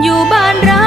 อยู่บ้านเรา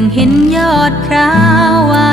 ยังเห็นยอดพร้าวไว้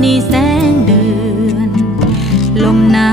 ในแสงเดือน ลมหนา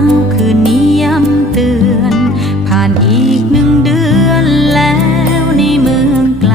วคืนนี้ย้ำเตือน ผ่านอีกหนึ่งเดือนแล้วในเมืองไกล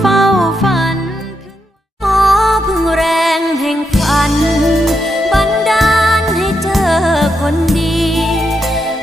เฝ้าฝันถึงขอพึ่งแรงแห่งฝัน บันดาลให้เจอคนดี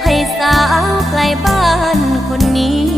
ให้สาวไกลบ้านคนนี้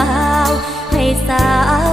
าวให้สาว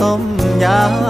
ต้มยำ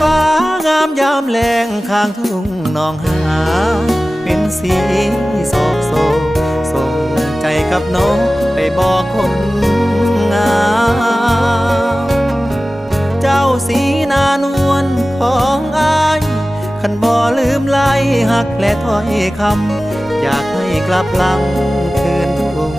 ฟ้างามยามแรงข้างทุ่งนองหา เป็นสีโศกโศกส่งใจกับน้องไปบอกคนงามเจ้าสีนานวลของอายขันบ่ลืมไล่หักและถ้อยคำอยากให้กลับหลังคืนทุ่ง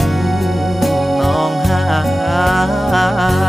นองหา โ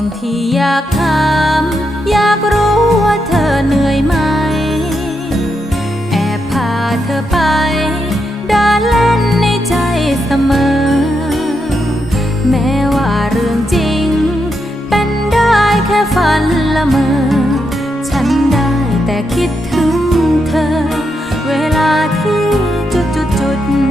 บางทีอยากถาม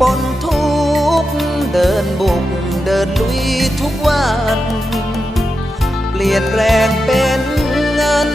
ปนทุกเดินบุกเดินลุยทุกวัน เปลี่ยนแรงเป็นเงิน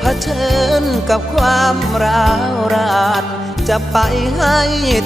เผชิญกับความร้าวรานจะไปให้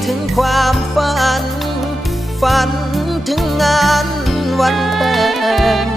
ถึงความฝัน ฝันถึงงานวันแต่ง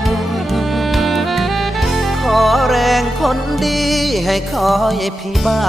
งคนดีให้คอยพี่บ้า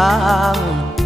ง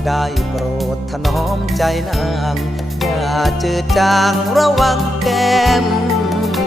ได้โปรดถนอมใจนาง อย่าจืดจางระวังแก้ม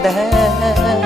แดง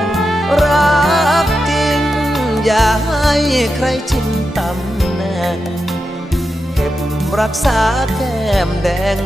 รักจริง อย่าให้ใครชิงตำแหน่งเก็บรักษาแก้มแดง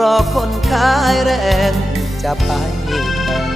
รอคนขายแรงจะไปแต่ง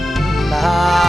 นา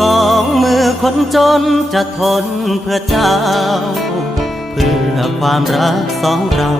สองมือคนจนจะทนเพื่อเจ้า เพื่อความรักสองเรา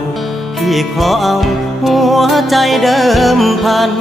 พี่ขอเอาหัวใจเดิมพัน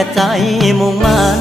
และใจมุ่งมัน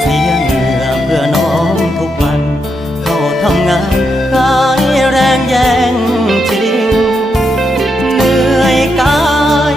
เสียเหงื่อเพื่อน้องทุกวัน เข้าทำงานกายแรงแย่งจริง เหนื่อยกาย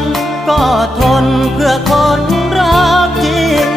ก็ทนเพื่อคนรักจริง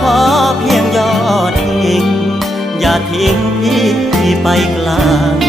ขอเพียงยอดทิ้ง อย่าทิ้งพี่ไปกลาง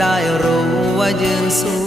ได้รู้ว่ายืนสู้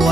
ไหว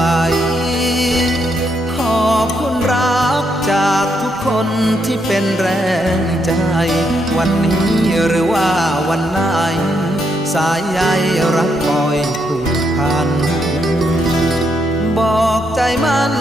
ขอบคุณรักจากทุกคนที่เป็นแรงใจ วันนี้หรือว่าวันไหน สายใยรักคอยผูกพัน บอกใจมัน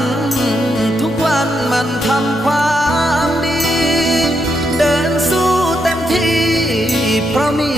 ทุกวันมันทำความดี เดินสู้เต็มที่ เพราะมี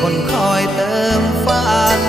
คนคอยเติมฝัน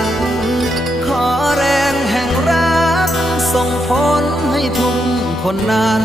ส่งผลให้ทุกคนนั้น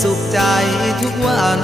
สุขใจทุกวัน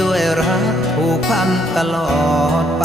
ด้วยรักผูกพันตลอดไป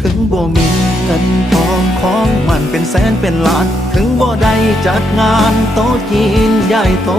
ถึงบ่มีเงินทองของมันเป็นแสนเป็นล้าน ถึงบ่ได้จัดงานโต๊ะจีนใหญ่โต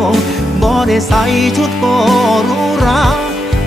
บ่ได้ใส่ชุดโกรูหรา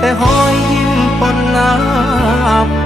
แต่หอยยิ้มปนน้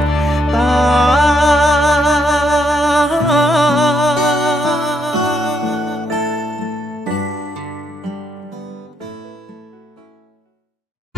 ำตา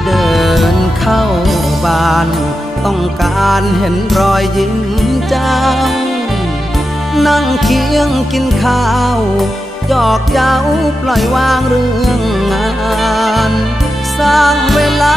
เดินเข้าบ้าน ต้องการเห็นรอยยิ้มเจ้า นั่งเคียงกินข้าวหยอกเย้าปล่อยวางเรื่องงาน สร้างเวลา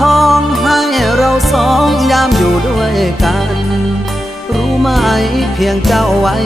ทองให้เราสองยามอยู่ด้วยกัน รู้ไหมเพียงเจ้าไว้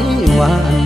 วัน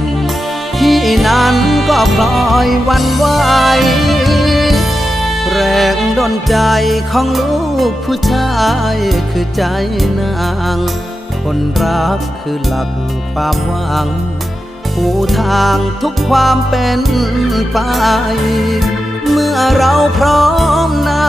ที่นั้นก็พลอยวันไหวแรงดนใจของลูกผู้ชายคือใจนาง คนรักคือหลักความหวัง ผู้ทางทุกความเป็นไป เมื่อเราพร้อมหน้า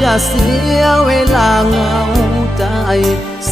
อย่าเสียเวลาเหงาใจ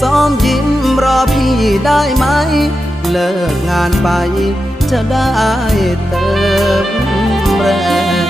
ซ้อมยิ้มรอพี่ได้ไหม เลิกงานไปจะได้เติมแรง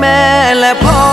แม่และพ่อ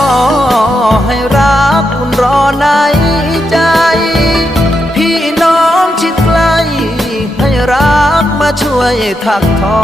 ให้รักคุณรอในใจ ช่วยถักทอ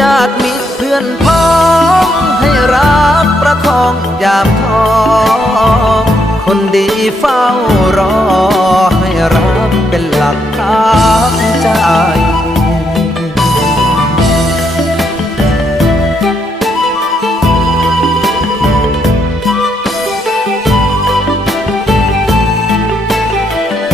ญาติมิตรเพื่อนพ้องให้รักประคองยามท้อคนดีเฝ้ารอให้รั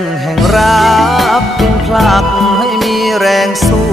รงแห่งรักจึงผลักให้มีแรงสู้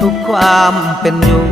ทุกความเป็นอยู่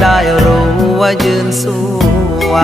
ได้รู้ว่ายืนสู้ไหว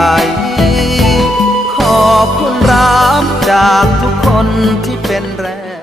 ขอบคุณรักจากทุกคนที่เป็นแรง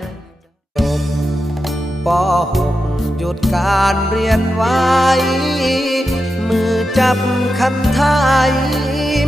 จบปหกหยุดการเรียนไว้ มือจับคันไทย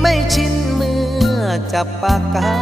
ไม่ชินเมื่อจับปากกา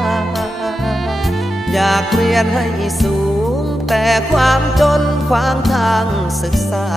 อยากเรียนให้สูง แต่ความจนขวางทางศึกษา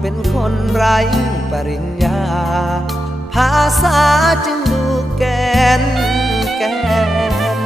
เป็นคนไร้ปริญญา ภาษาจึงดูแกนแกน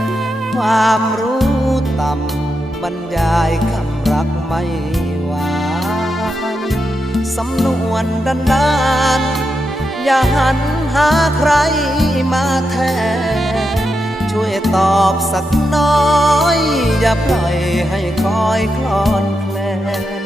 ความรู้ต่ำบรรยายคำรักไม่หวานสำนวนดันดาน อย่าหันหาใครมาแทน ช่วยตอบสักน้อย อย่าปล่อยให้คอยคลอนแคลน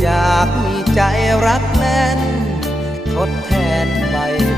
อยากมีใจรักแน่น ทดแทนใบป